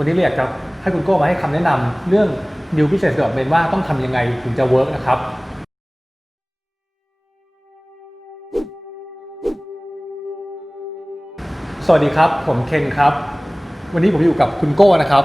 วันนี้เราอยากจะให้คุณโก้มาให้คำแนะนำเรื่อง New Business Development ว่าต้องทำยังไงถึงจะ work นะครับสวัสดีครับ ผมเคนครับ วันนี้ผมอยู่กับคุณโก้นะครับ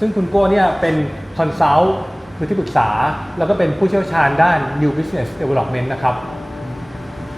ซึ่งคุณโก้เนี่ยเป็นคอนซัลท์คือที่ปรึกษา แล้วก็เป็นผู้เชี่ยวชาญด้าน New Business Development นะครับ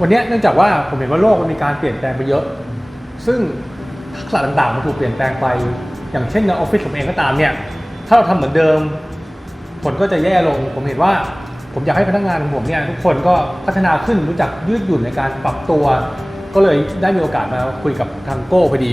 วันนี้เนื่องจากว่าผมเห็นว่าโลกมันมีการเปลี่ยนแปลงไปเยอะ ซึ่งทักษะต่างๆมันถูกเปลี่ยนแปลงไป อย่างเช่นในออฟฟิศผมเองก็ตามเนี่ยถ้าเราทำเหมือนเดิม ผลก็จะแย่ลง ผมเห็นว่าผมอยากให้พนักงานของผมเนี่ยทุกคนก็พัฒนาขึ้นรู้จักยืดหยุ่นในการปรับตัว ก็เลยได้มีโอกาสมาคุยกับทางโก้พอดี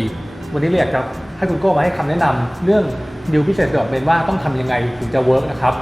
วันนี้เลยอยกจะให้คุณโก้มาให้คำแนะนำเรื่อง New Business Development ว่าต้องทำยังไงถึงจะเวิร์กนะครับ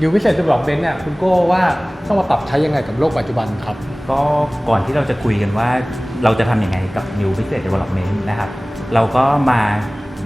New Business Development เนี่ยคุณโก้ว่าต้องมาปรับใช้ยังไงกับโลกปัจจุบันครับ ก็ก่อนที่เราจะคุยกันว่าเราจะทำยังไงกับ New Business Development นะครับ เราก็มา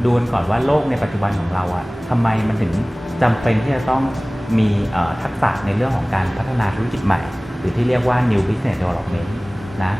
ดูกันก่อนว่าโลกในปัจจุบันของเราอะทำไมมันถึงจำเป็นที่จะต้องมีเอ่อทักษะในเรื่องของการพัฒนาธุรกิจใหม่ หรือที่เรียกว่า New Business Development นะ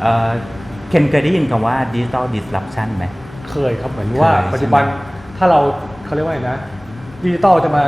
เอ่อเคนเคยได้ยินคำว่า Digital Disruption ไหมเคยครับเหมือนว่าเคยปัจจุบันใช่ไหมถ้าเราเขาเรียกว่าไงนะดิจิตอลจะมา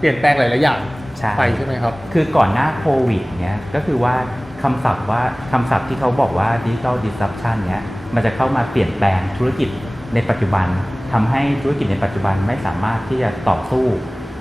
เปลี่ยนแปลงหลายๆอย่างใช่ไปใช่ไหมครับ คือก่อนหน้าโควิดเนี้ยก็คือว่าคำศัพท์ว่าคำศัพท์ที่เขาบอกว่า digital disruption เนี้ยมันจะเข้ามาเปลี่ยนแปลงธุรกิจในปัจจุบันทำให้ธุรกิจในปัจจุบันไม่สามารถที่จะต่อสู้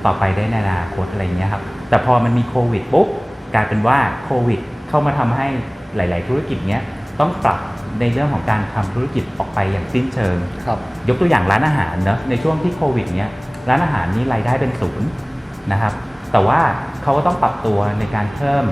ต่อไปได้ในอนาคตอะไรเงี้ยครับแต่พอมันมีโควิดปุ๊บกลายเป็นว่าโควิดเข้ามาทำให้หลาย ๆ ธุรกิจเนี้ยต้องปรับในเรื่องของการทำธุรกิจออกไปอย่างสิ้นเชิงครับยกตัวอย่างร้านอาหารเนอะในช่วงที่โควิดเนี้ยร้านอาหารนี้รายได้เป็นศูนย์ นะครับ แต่ว่าเขาก็ต้องปรับตัวในการเพิ่ม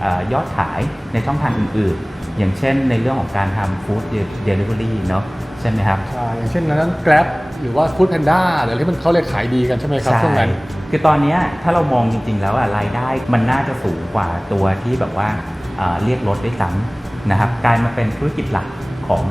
เออยอดขายในช่องทางอื่นๆ อย่างเช่นในเรื่องของการทำฟู้ดเดลิเวอรี่เนาะใช่ไหมครับใช่อย่างเช่นนั้น Grab หรือว่า Food Panda หรืออะไรที่มันเขาเลยขายดีกันใช่ไหมครับช่วงนั้นคือตอนเนี้ยถ้าเรามองจริง ๆ แล้วอะรายได้มันน่าจะสูงกว่าตัวที่แบบว่าเอ่อเรียกรถด้วยซ้ำนะครับกลายมาเป็นธุรกิจหลักของ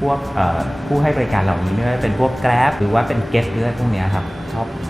พวกเอ่อผู้ให้บริการเหล่านี้ไม่ว่าจะเป็นพวก Grab หรือว่าเป็น Get หรืออะไรพวกเนี้ยครับครับอืม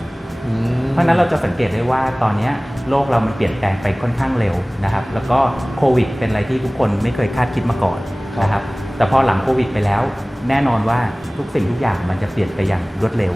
เพราะฉะนั้นเราจะสังเกตได้ว่าตอนเนี้ยโลกเรามันเปลี่ยนแปลงไปค่อนข้างเร็วนะครับ แล้วก็โควิด เป็นอะไรที่ทุกคนไม่เคยคาดคิดมาก่อนนะครับ แต่พอหลังโควิดไปแล้ว แน่นอนว่าทุกสิ่งทุกอย่างมันจะเปลี่ยนไปอย่างรวดเร็ว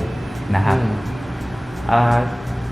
นะครับอืมเอ่อ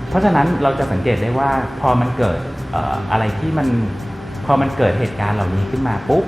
เพราะฉะนั้นเราจะสังเกตได้ว่าพอมันเกิดเอ่ออะไรที่มันพอมันเกิดเหตุการณ์เหล่านี้ขึ้นมาปุ๊บ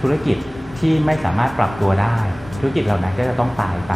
ธุรกิจที่ไม่สามารถปรับตัวได้ ธุรกิจเหล่านั้นก็จะต้องตายไป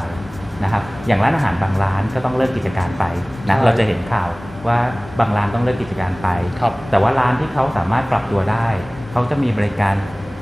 นะครับอย่างร้านอาหารบางร้านก็ต้องเลิกกิจการไปนะใช่เราจะเห็นข่าวว่าบางร้านต้องเลิกกิจการไปครับแต่ว่าร้านที่เขาสามารถปรับตัวได้ เขาจะมีบริการ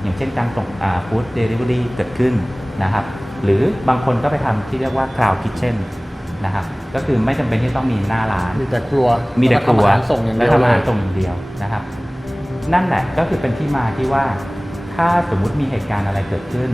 อย่างเช่นการส่งฟู้ดเดลิเวอรี่เกิดขึ้นนะครับหรือบางคนก็ไปทำที่เรียกว่า cloud kitchen นะครับก็คือไม่จำเป็นที่ต้องมีหน้าร้าน มีแต่ครัวมีแต่ครัวทำอาหารส่งอย่างเดียวและทำอาหารเลยส่งอย่างเดียวนะครับ นั่นแหละก็คือเป็นที่มาที่ว่าถ้าสมมุติมีเหตุการณ์อะไรเกิดขึ้น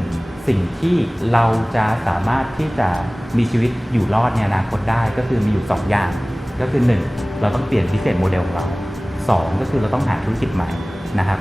สิ่งที่เราจะสามารถที่จะมีชีวิตอยู่รอดในอนาคตได้ก็คือมีอยู่สองอย่าง ก็คือหนึ่งเราต้องเปลี่ยนพิเศษโมเดลของเราสองก็คือเราต้องหาธุรกิจใหม่นะครับ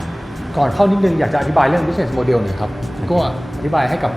ก่อนเข้านิดนึงอยากจะอธิบายเรื่อง business model หน่อยครับคุณโก็อธิบายให้กับ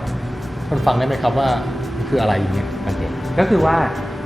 คนฟังได้ไหมครับว่ามันคืออะไรอย่างเงี้ยโอเคก็คือว่า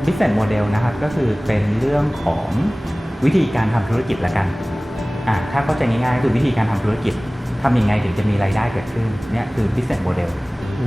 business model นะครับก็คือเป็นเรื่องของวิธีการทำธุรกิจละกันอ่าถ้าเข้าใจง่ายๆคือวิธีการทำธุรกิจทำยังไงถึงจะมีรายได้เกิดขึ้นเนี่ยคือ business model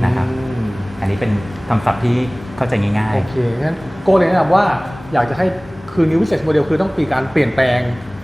นะครับอืมอันนี้เป็นคำศัพท์ที่เข้าใจง่ายโอเคงั้นโก้เลยแนะนำว่าอยากจะให้คือ new business model คือต้องมีการเปลี่ยนแปลง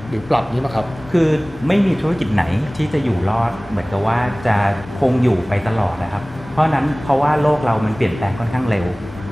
หรือปรับนี้มาครับๆคือไม่มีธุรกิจไหนที่จะอยู่รอด เหมือนกับว่าจะคงอยู่ไปตลอดนะครับ เพราะฉะนั้นเพราะว่าโลกเรามันเปลี่ยนแปลงค่อนข้างเร็ว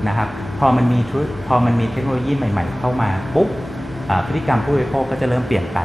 นะครับ พอมันมีธุรพอมันมีเทคโนโลยีใหม่ ๆ เข้ามาปุ๊บอ่าพฤติกรรมผู้บริโภคก็จะเริ่มเปลี่ยนไป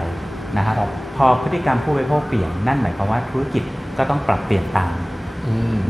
นะครับครับ พอพฤติกรรมผู้บริโภคเปลี่ยนนั่นหมายความว่าธุรกิจก็ต้องปรับเปลี่ยนตามอืม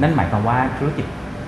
นั่นหมายความว่าธุรกิจ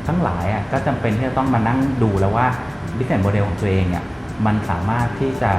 ทั้งหลายอะก็จำเป็นที่จะต้องมานั่งดูแล้วว่า business model ของตัวเองเนี่ยมันสามารถที่จะ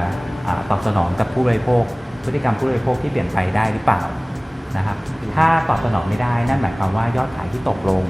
อาตอบสนองกับผู้บริโภค พฤติกรรมผู้บริโภคที่เปลี่ยนไปได้หรือเปล่านะครับถ้าตอบสนองไม่ได้นั่นหมายความว่ายอดขายที่ตกลง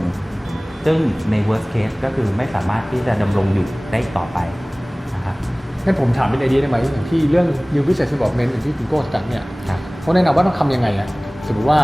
ซึ่งใน worst case ก็คือไม่สามารถที่จะดำรงอยู่ได้อีกต่อไปนะครับงั้นผมถามเป็นไอเดียได้ไหมอย่างที่เรื่อง new business development อย่างที่คุณโก้จัดเนี่ยครับเขาแนะนำว่าต้องทำยังไงอะสมมติว่า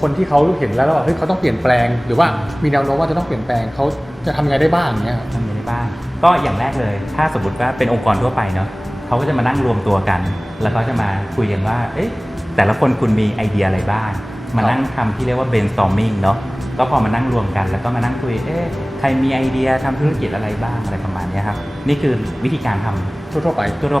คนที่เขาเห็นแล้วว่าเฮ้ยเขาต้องเปลี่ยนแปลง หรือว่ามีแนวโน้มว่าจะต้องเปลี่ยนแปลงเขาจะทำยังไงได้บ้างอย่างเงี้ยครับ ทำยังไงได้บ้างก็อย่างแรกเลย ถ้าสมมติว่าเป็นองค์กรทั่วไปเนาะเขาก็จะมานั่งรวมตัวกัน แล้วเขาจะมาคุยกันว่า เอ๊ะแต่ละคนคุณมีไอเดียอะไรบ้าง มาครับนั่งทำที่เรียกว่า brainstorming เนาะก็พอมานั่งรวมกัน แล้วก็มานั่งคุย เอ๊ะใครมีไอเดียทำธุรกิจอะไรบ้างอะไรประมาณเนี้ยครับ นี่คือวิธีการทำทั่วๆไปทั่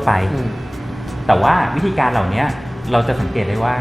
วๆไป อืมแต่ว่าวิธีการเหล่านี้เราจะสังเกตได้ว่า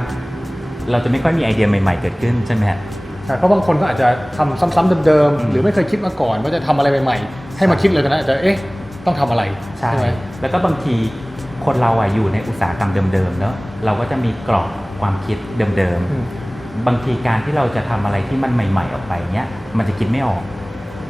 เราจะไม่ค่อยมีไอเดียใหม่ๆเกิดขึ้นใช่ไหมฮะใช่เพราะบางคนก็อาจจะทำซ้ำๆเดิมอืมๆหรือไม่เคยคิดมาก่อน ว่าจะทำอะไรใหม่ๆ ให้มาคิดเลยตอนนั้นอาจจะเอ๊ะต้องทำอะไรใช่ไหม แล้วก็บางทีคนเราอะอยู่ในอุตสาหกรรมเดิมๆเนาะเราก็จะมีกรอบความคิดเดิมอืม ๆ บางทีการที่เราจะทำอะไรที่มันใหม่ ๆ ออกไปเนี้ยมันจะคิดไม่ออก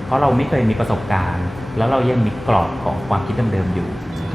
เพราะเราไม่เคยมีประสบการณ์ แล้วเรายังมีกรอบของความคิดเดิมๆอยู่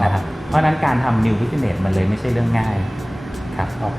นะครับเพราะฉะนั้นการทำ new business มันเลยไม่ใช่เรื่องง่ายครับ ครับ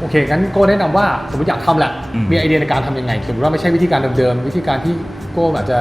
โอเคงั้นโก้แนะนำว่าสมมติอยากทำแหละอืมมีไอเดียในการทำยังไงสมมติว่าไม่ใช่วิธีการเดิมๆวิธีการที่โก้อาจจะ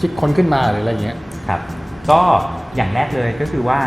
คิดค้นขึ้นมาหรืออะไรอย่างเงี้ยครับก็อย่างแรกเลยก็คือว่า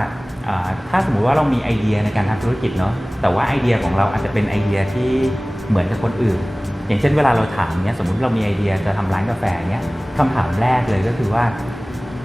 อ่าถ้าสมมุติว่าเรามีไอเดียในการทำธุรกิจเนาะแต่ว่าไอเดียของเราอาจจะเป็นไอเดียที่เหมือนกับคนอื่น อย่างเช่นเวลาเราถามเนี้ยสมมติเรามีไอเดียจะทำร้านกาแฟเนี้ยคำถามแรกเลยก็คือว่า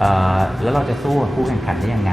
เอ่อแล้วเราจะสู้กับคู่แข่งขันได้ยังไง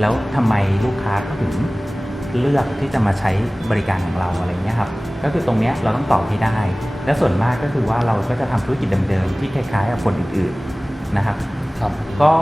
แล้วทำไมลูกค้าเขาถึง เลือกที่จะมาใช้บริการของเราอะไรเงี้ยครับก็คือตรงเนี้ยเราต้องตอบให้ได้ และส่วนมากก็คือว่าเราก็จะทำธุรกิจเดิมๆที่คล้ายๆกับคนอื่นๆนะครับครับก็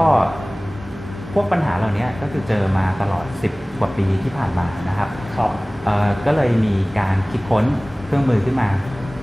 พวกปัญหาเหล่านี้ก็คือเจอมาตลอด 10 กว่าปีที่ผ่านมานะครับครับเอ่อก็เลยมีการคิดค้นเครื่องมือขึ้นมา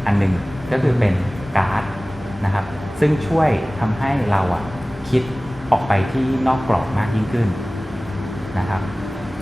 อันหนึ่งก็คือเป็นการ์ดนะครับ ซึ่งช่วยทำให้เราอะคิดออกไปที่นอกกรอบมากยิ่งขึ้นนะครับ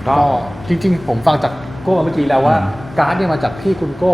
ก็ก็จริง ๆ ผมฟังจากโก้เมื่อกี้แล้วว่าอืมการ์ดเนี่ยมาจากที่คุณโก้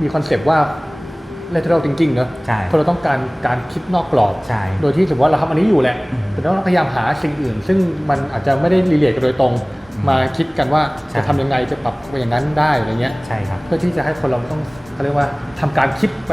มีคอนเซปต์ว่า lateral thinking เนอะใช่คนเราต้องการการคิดนอกกรอบ ใช่โดยที่สมมติว่าเราทำอันนี้อยู่แหละอืมแต่ต้องพยายามหาสิ่งอื่น ซึ่งมันอาจจะไม่ได้รีเลทกันโดยตรงอืมมาคิดกันว่าใช่ จะทำยังไงจะปรับไปอย่างนั้นได้อะไรเงี้ย ใช่ครับ เพื่อที่จะให้คนเราต้องเขาเรียกว่าทำการคิดไป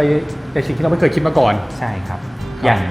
ในสิ่งที่เราไม่เคยคิดมาก่อน ใช่ครับครับอย่าง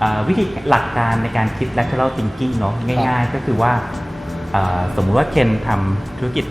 เอ่อวิธีหลักการในการคิด lateral thinking เนาะง่ายๆ ก็คือว่าเอ่อ สมมุติว่าเคนทำธุรกิจ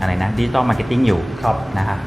อะไรนะ digital marketing อยู่ครับนะครับ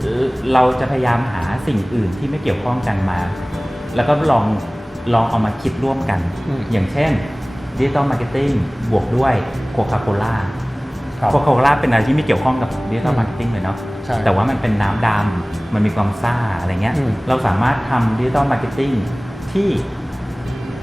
เอ่อเราจะพยายามหาสิ่งอื่นที่ไม่เกี่ยวข้องกันมา แล้วก็ลองลองเอามาคิดร่วมกันอืมอย่างเช่น digital marketing บวกด้วย Coca-Cola ครับ Coca-Cola เป็นอะไรที่ไม่เกี่ยวข้องกับ digital อืม marketing เลยเนาะใช่แต่ว่ามันเป็นน้ำดำมันมีความซ่าอะไรเงี้ยอืมเราสามารถทำดิจิตอลมาร์เก็ตติ้งที่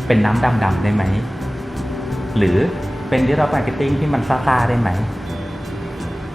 เป็นน้ำดำๆได้ไหม หรือ เป็นดิจิตอลมาร์เก็ตติ้งที่มันซ่าๆได้ไหม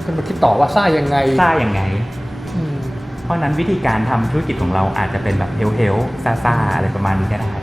ก็มาคิดต่อว่าซ่ายังไงซ่ายังไง อืมเพราะฉะนั้นวิธีการทำธุรกิจของเราอาจจะเป็นแบบเฮลเฮลซ่าๆอะไรประมาณนี้ก็ได้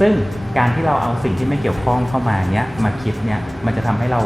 ซึ่งการที่เราเอาสิ่งที่ไม่เกี่ยวข้องเข้ามาเนี้ยมาคิดเนี่ยมันจะทำให้เรา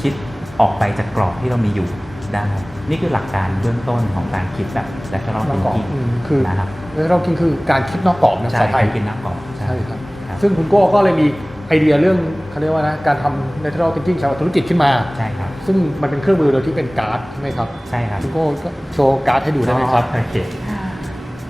คิดออกไปจากกรอบที่เรามีอยู่ได้ นี่คือหลักการเบื้องต้นของการคิดแบบ lateral นอกกรอบ thinking อืมคือนะครับเราคิดคือการคิดนอกกรอบนะใช่ภาษาไทยกินน้ำก่อนใช่ครับ ครับ ซึ่งคุณโก้ก็เลยมี ไอเดียเรื่องเขาเรียกว่านะการทำ lateral thinking สำหรับธุรกิจขึ้นมา ใช่ครับซึ่งมันเป็นเครื่องมือโดยที่เป็นการ์ดใช่ไหมครับใช่ครับคุณโก้ก็โชว์การ์ดให้ดูได้ไหมครับ โอเค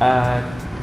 เอ่อ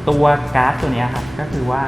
ตัวการ์ดตัวเนี้ยครับก็คือว่า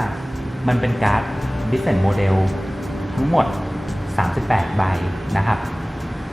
มันเป็นการ์ด business model ทั้งหมด 38 ใบนะครับ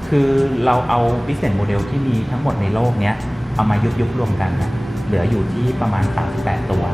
คือเราเอา business model ที่มีทั้งหมดในโลกเนี้ยเอามายุบยุบๆรวมกันนะเหลืออยู่ที่ประมาณ 38 ตัว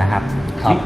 นะครับครับ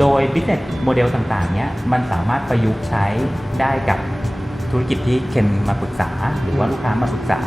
โดย business model ต่างๆเนี้ยมันสามารถประยุกต์ใช้ได้กับธุรกิจที่เคนมาปรึกษา หรือว่าลูกค้ามาปรึกษา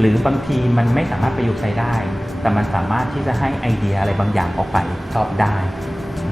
หรือบางทีมันไม่สามารถประยุกต์ใช้ได้ แต่มันสามารถที่จะให้ไอเดียอะไรบางอย่างออกไปครับได้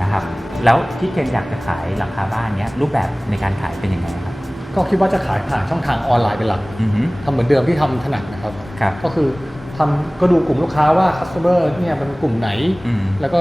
นะครับแล้วที่เคนอยากจะขายหลังคาบ้านเนี้ยรูปแบบในการขายเป็นยังไงครับ ก็คิดว่าจะขายผ่านช่องทางออนไลน์เป็นหลักอือฮึทำเหมือนเดิมที่ทำถนัดนะครับครับก็คือทำก็ดูกลุ่มลูกค้าว่า customer เนี่ยเป็นกลุ่มไหนอืมแล้วก็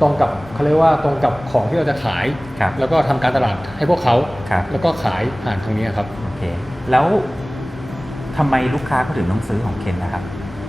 ตรงกับเขาเรียกว่าตรงกับของที่เราจะขาย ครับ แล้วก็ทำการตลาดให้พวกเขา ครับ แล้วก็ขายผ่านทางนี้ครับโอเค แล้วทำไมลูกค้าเขาถึงต้องซื้อของเคนนะครับ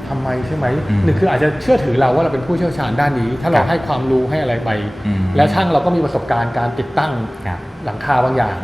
ทำไมใช่ไหมอืมหนึ่งคืออาจจะเชื่อถือเราว่าเราเป็นผู้เชี่ยวชาญด้านนี้ ถ้าเราครับ ให้ความรู้ให้อะไรไป อืมแล้วช่างเราก็มีประสบการณ์การติดตั้งครับ หลังคาบางอย่าง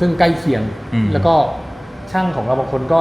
ซึ่งใกล้เคียงอืม แล้วก็ช่างของเราบางคนก็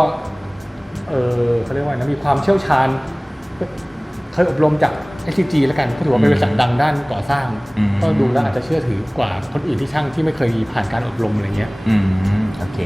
เออเขาเรียกว่านะมีความเชี่ยวชาญ เคยอบรมจาก SCG แล้วกันก็ถือว่าเป็นบริษัทดังด้านก่อสร้าง อืม ก็ดูแล้วอาจจะเชื่อถือกว่าคนอื่นที่ช่างที่ไม่เคยผ่านการอบรมอะไรเงี้ย อืมโอเค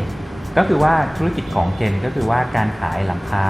ก็คือว่าธุรกิจของเคนก็คือว่าการขายหลังคา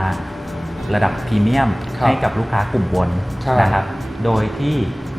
ระดับพรีเมียมครับให้กับลูกค้ากลุ่มบนใช่ นะครับ โดยที่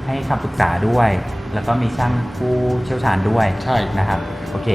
ให้คำปรึกษาด้วย แล้วก็มีช่างผู้เชี่ยวชาญด้วยใช่ นะครับ โอเค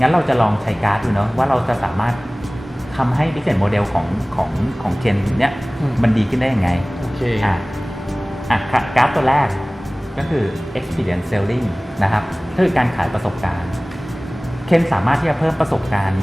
งั้นเราจะลองใช้การ์ดดูเนาะว่าเราจะสามารถทำให้ business model ของของของเคนเนี้ยอืม มันดีขึ้นได้ยังไง โอเค อะ อะค่ะกราฟตัวแรกก็คือ experience selling นะครับก็คือการขายประสบการณ์ เคนสามารถที่จะเพิ่มประสบการณ์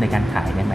ในการขายได้ไหม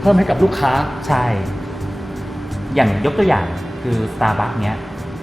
เพิ่มให้กับลูกค้าใช่ อย่างยกตัวอย่างคือ Starbucks เนี้ย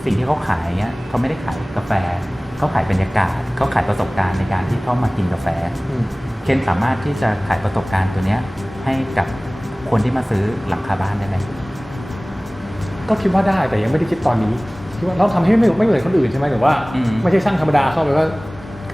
สิ่งที่เขาขายเนี้ยเขาไม่ได้ขายกาแฟ เขาขายบรรยากาศ เขาขายประสบการณ์ในการที่เข้ามากินกาแฟอืมเคนสามารถที่จะขายประสบการณ์ตัวเนี้ยให้กับคนที่มาซื้อหลังคาบ้านได้ไหมก็คิดว่าได้แต่ยังไม่ได้คิดตอนนี้คิด ว่าเราทำให้ไม่ไม่เหมือนคนอื่นใช่ไหมหรือว่า อืม ไม่ใช่ช่างธรรมดาเข้าไปว่า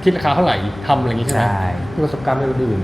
คิดราคาเท่าไหร่ทำอะไรอย่างงี้ใช่ไหมใช่ มีประสบการณ์ไม่คนอื่น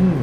อืม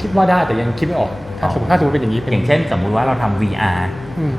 คิดว่าได้แต่ยังคิดไม่ออกถ้าสมมติถ้าสมมติเป็นอย่างนี้เป็นอย่างเช่นสมมุติว่าเราทำ VR อืม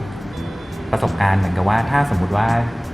ประสบการณ์เหมือนกับว่าถ้าสมมุติว่า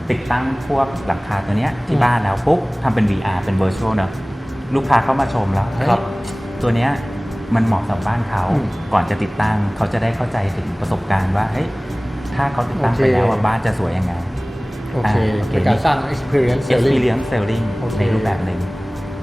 ติดตั้งพวกหลังคาตัวเนี้ยที่อืมบ้านแล้วปุ๊บทำเป็น VR เป็น virtual เนอะลูกค้าเข้ามาชมแล้วเฮ้ยครับตัวเนี้ยมันเหมาะสำหรับบ้านเขาอืม ก่อนจะติดตั้งเขาจะได้เข้าใจถึงประสบการณ์ว่าเฮ้ย ถ้าเขาติดตั้งโอเคไปแล้วว่าบ้านจะสวยยังไงโอเคอ่าโอเคเป็นการสร้าง experience selling experience selling โอเคในรูปแบบหนึ่ง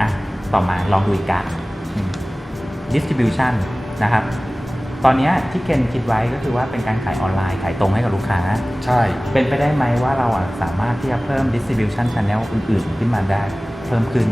อะต่อมาลองดูอีกการอืม distribution นะครับ ตอนเนี้ยที่เคนคิดไว้ก็คือว่าเป็นการขายออนไลน์ขายตรงให้กับลูกค้า ใช่ เป็นไปได้ไหมว่าเราอะสามารถที่จะเพิ่ม distribution channel อื่นๆ ขึ้นมาได้เพิ่มขึ้น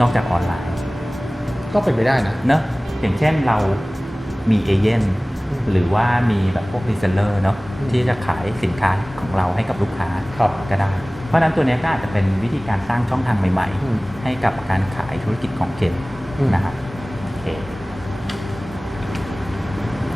นอกจากออนไลน์ ก็เป็นไปได้นะเนอะอย่างเช่นเรามีเอเย่นอืม หรือว่ามีแบบพวกรีเซลเลอร์เนาะอืมที่จะขายสินค้าของเราให้กับลูกค้าครับก็ได้ เพราะฉะนั้นตัวเนี้ยก็อาจจะเป็นวิธีการสร้างช่องทางใหม่อืมๆให้กับการขายธุรกิจของเคนอืมนะครับโอเค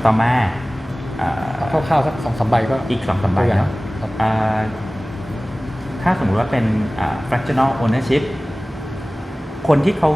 ต่อมาเอ่อเอาคร่าวๆสักสองสามใบก็อีกสองสามใบตัวอย่างเนาะครับอ่าถ้าสมมุติว่าเป็นอ่า fractional ownership คนที่เขา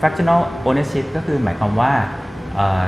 fractional ownership ก็คือหมายความว่าเอ่อ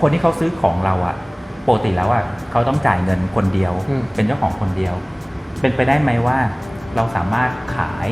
คนที่เขาซื้อของเราอะปกติแล้วอะเขาต้องจ่ายเงินคนเดียว อืม เป็นเจ้าของคนเดียว เป็นไปได้ไหมว่าเราสามารถขาย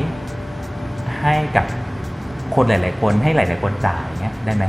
ให้กับคนหลาย ๆ คนให้หลาย ๆ คนจ่ายเงี้ยได้ไหม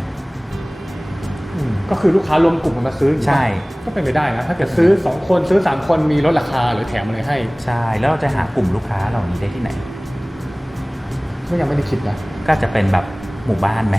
อืมก็คือลูกค้ารวมกลุ่มกันมาซื้อใช่ ก็เป็นไปได้นะ ถ้าเกิดซื้อสองคนซื้อสามคนมีลดราคาหรือแถมอะไรให้ ใช่แล้วเราจะหากลุ่มลูกค้าเหล่านี้ได้ที่ไหน ก็ยังไม่ได้คิดนะ ก็จะเป็นแบบหมู่บ้านไหม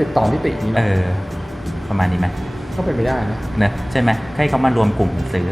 ติดต่อนิตินี้เอเนาะอ ประมาณนี้ไหมก็เป็นไปได้นะเนอะใช่ไหมให้เขามารวมกลุ่มกันซื้อ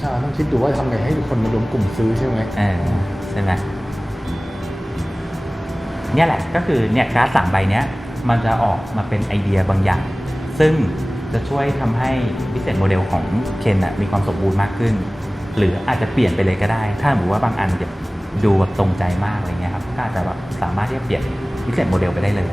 ใช่ต้องคิดดูว่าทำไงให้ทุกคนมารวมกลุ่มซื้อใช่ไหมเออใช่ไหมเนี่ยแหละก็คือเนี่ยการ์ดสามใบเนี้ยมันจะออกมาเป็นไอเดียบางอย่าง ซึ่งจะช่วยทำให้ business model ของเคนน่ะมีความสมบูรณ์มากขึ้น หรืออาจจะเปลี่ยนไปเลยก็ได้ ถ้าสมมติว่าบางอันแบบดูแบบตรงใจมากอะไรเงี้ยครับก็อาจจะแบบสามารถที่จะเปลี่ยน business model ไปได้เลย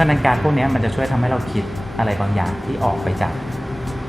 ดังนั้นการพวกเนี้ยมันจะช่วยทำให้เราคิดอะไรบางอย่างที่ออกไปจาก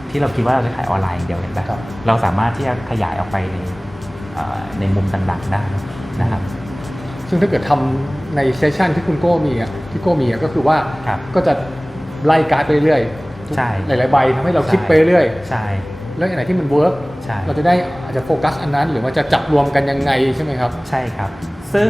ที่เราคิดว่าเราจะขายออนไลน์อย่างเดียวเห็นปะครับเราสามารถที่จะขยายออกไปในเอ่อในมุมต่างๆได้นะครับซึ่งถ้าเกิดทำในเซสชันที่คุณโก้มีอะที่โก้มีอะก็คือว่าครับก็จะไล่การ์ดไปเรื่อยๆใช่หลายๆใบทำให้เราคิดไปเรื่อยใช่แล้วอันไหนที่มันเวิร์กใช่เราจะได้อาจจะโฟกัสอันนั้น หรือว่าจะจับรวมกันยังไงใช่ไหมครับ ใช่ครับ ซึ่ง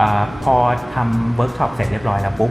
อาพอทำเวิร์กช็อปเสร็จเรียบร้อยแล้วปุ๊บ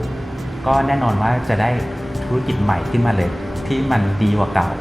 ก็แน่นอนว่าจะได้ธุรกิจใหม่ขึ้นมาเลยที่มันดีกว่าเก่า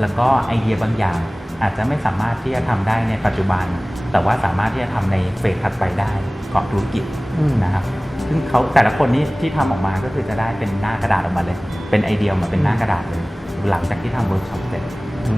แล้วก็ไอเดียบางอย่าง อาจจะไม่สามารถที่จะทำได้ในปัจจุบัน แต่ว่าสามารถที่จะทำในเฟสถัดไปได้ของธุรกิจอืมนะครับซึ่งเขาแต่ละคนนี่ที่ทำออกมาก็คือจะได้เป็นหน้ากระดาษออกมาเลย เป็นไอเดียออกมาเป็นหน้ากระดาษเลย หลังจากที่ทำเวิร์กช็อปเสร็จ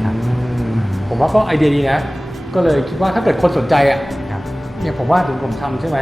ครับผมว่าก็ไอเดียดีนะ ก็เลยคิดว่าถ้าเกิดคนสนใจอะครับเนี่ยผมว่าถึงผมทำใช่ไหม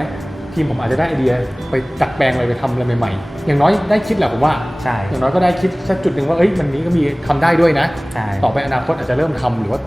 ทีมผมอาจจะได้ไอเดียไปดัดแปลงอะไรไปทำอะไรใหม่ๆ อย่างน้อยได้คิดแหละผมว่า ใช่อย่างน้อยก็ได้คิดสักจุดหนึ่งว่าเอ้ยมันนี้ก็มีทำได้ด้วยนะ ใช่ ต่อไปอนาคตอาจจะเริ่มทำหรือว่า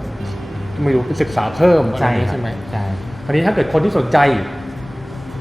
ไม่รู้ไปศึกษาเพิ่มอะไรใช่อย่างนี้ครับใช่ไหมใช่ คราวนี้ถ้าเกิดคนที่สนใจ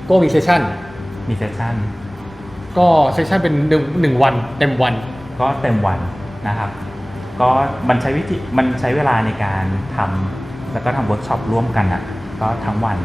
ก็มีเซสชั่น มีเซสชั่น ก็เซสชั่นเป็นหนึ่งหนึ่งวันเต็มวัน ก็เต็มวันนะครับ ก็มันใช้วิธีมันใช้เวลาในการทำแล้วก็ทำเวิร์กช็อปร่วมกันอะ ก็ทั้งวัน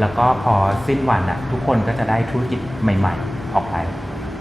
แล้วก็พอสิ้นวันอะทุกคนก็จะได้ธุรกิจใหม่ ๆ ออกไป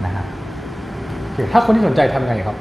นะครับโอเคถ้าคนที่สนใจทำไงครับ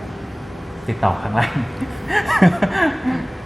ติดต่อข้างล่าง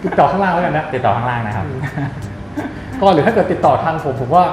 ติดต่อข้างล่างแล้วกันนะ ติดต่อข้างล่างนะครับอืมก็หรือถ้าเกิดติดต่อทางผมผมว่า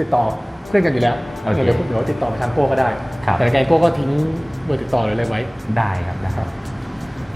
ติดต่อเพื่อนกันอยู่แล้วโอเคเดี๋ยวเดี๋ยวติดต่อไปทางโก้ก็ได้ ครับ แต่ไงโก้ก็ทิ้งเบอร์ติดต่อหรืออะไรไว้ ได้ครับนะครับ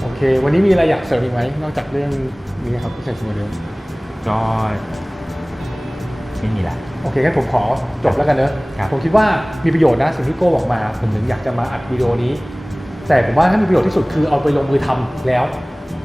โอเค วันนี้มีอะไรอยากเสริมอีกไหมนอกจากเรื่องนี้ครับพิเศษโมเดลก็ ไม่มีละ โอเคงั้นผมขอจบแล้วกันเนอะครับ ผมคิดว่ามีประโยชน์นะสิ่งที่โก้บอกมา ผมถึงอยากจะมาอัดวิดีโอนี้ แต่ผมว่าถ้ามีประโยชน์ที่สุดคือเอาไปลงมือทำแล้ว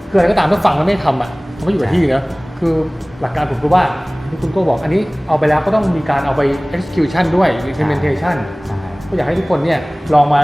คืออะไรก็ตามถ้าฟังแล้วไม่ทำอะมันก็อยู่กับที่นะคือหลักการผมคือว่าที่คุณโก้บอกอันนี้เอาไปแล้วก็ต้องมีการเอาไป execution ด้วย implementation ใช่ก็อยากให้ทุกคนเนี่ยลองมา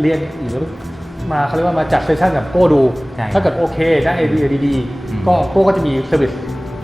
เรียนหรือมาเขาเรียกว่ามาจัดเซสชั่นกับโก้ดู ใช่ถ้าเกิดโอเคได้ไอเดียดีอืม ๆ ก็โก้ก็จะมีเซอร์วิส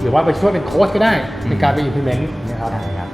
หรือว่าไปช่วยเป็นโค้ชก็ได้อืมในการไป implement นะครับ ใช่ครับ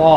ก็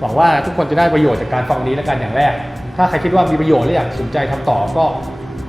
หวังว่าทุกคนจะได้ประโยชน์จากการฟังนี้และกันอย่างแรก ถ้าใครคิดว่ามีประโยชน์และอยากสนใจทำต่อก็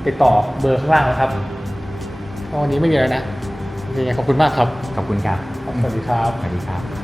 ติดต่อเบอร์ข้างล่างนะครับก็วันนี้ไม่มีอะไรนะยังไงขอบคุณมากครับขอบคุณครับ สวัสดีครับ สวัสดีครับ